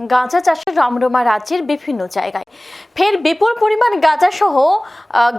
গাঁজা চাষের রমরমা রাজ্যের বিভিন্ন জায়গায়। ফের বিপুল পরিমাণ গাঁজা সহ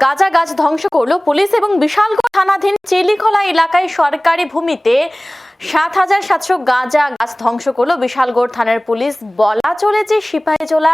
গাঁজা গাছ ধ্বংস করল পুলিশ এবং বিশালগড় থানাধীন চেলিখলা এলাকায় সরকারি ভূমিতে সাত হাজার সাতশো গাঁজা গাছ ধ্বংস করল বিশালগড় থানার পুলিশ। বলা চলে যে সিপাহীজলা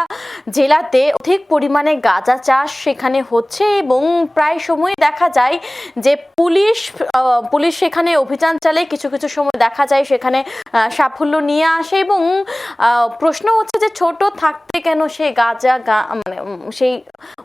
জেলাতে অধিক পরিমাণে গাঁজা চাষ সেখানে হচ্ছে এবং প্রায় সময় দেখা যায় যে পুলিশ পুলিশ সেখানে অভিযান চালায় কিছু কিছু সময় দেখা যায় সেখানে সাফল্য নিয়ে আসে এবং প্রশ্ন হচ্ছে যে ছোট থাকতে কেন সে গাঁজা মানে সেই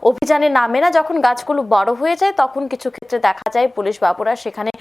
অভিযানে নামে না? যখন গাছগুলো বড় হয়ে যায় তখন কিছু ক্ষেত্রে দেখা যায় পুলিশ বাবুরা সেখানে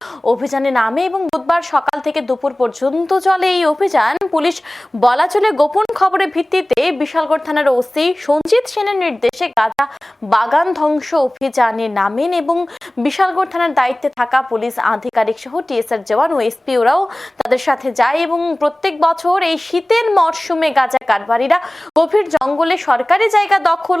অভিযানে নামে এবং বুধবার সকাল থেকে দুপুর পর্যন্ত চলে এই অভিযান। পুলিশ বলা চলে গোপন খবরের ভিত্তিতে বিশালগড় থানার ওসি সঞ্জিত সেনের নির্দেশে গাঁজা বাগান ধ্বংস অভিযানে নামেন এবং বিশালগড় থানার দায়িত্বে থাকা পুলিশ আধিকারিক সহ টিএসআর জওয়ান ও এসপি ওরাও তাদের সাথে যায় এবং প্রত্যেক বছর এই শীতের মরশুমে গাঁজা কারবারিরা গভীর জঙ্গলে সরকারি জায়গা দখল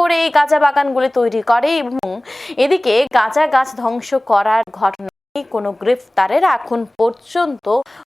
করে এই গাঁজা বাগানগুলি তৈরি করে এবং এদিকে গাঁজা গাছ ধ্বংস করার ঘটনায় কোনো গ্রেফতারের এখন পর্যন্ত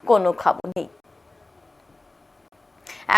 কোনো খবর নেই।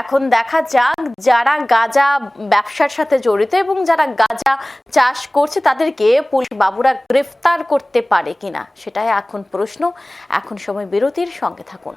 এখন দেখা যাক যারা গাঁজা ব্যবসার সাথে জড়িত এবং যারা গাঁজা চাষ করছে, তাদেরকে পুলিশ বাবুরা গ্রেফতার করতে পারে কিনা, সেটাই এখন প্রশ্ন। এখন সময় বিরতির সঙ্গে থাকুন।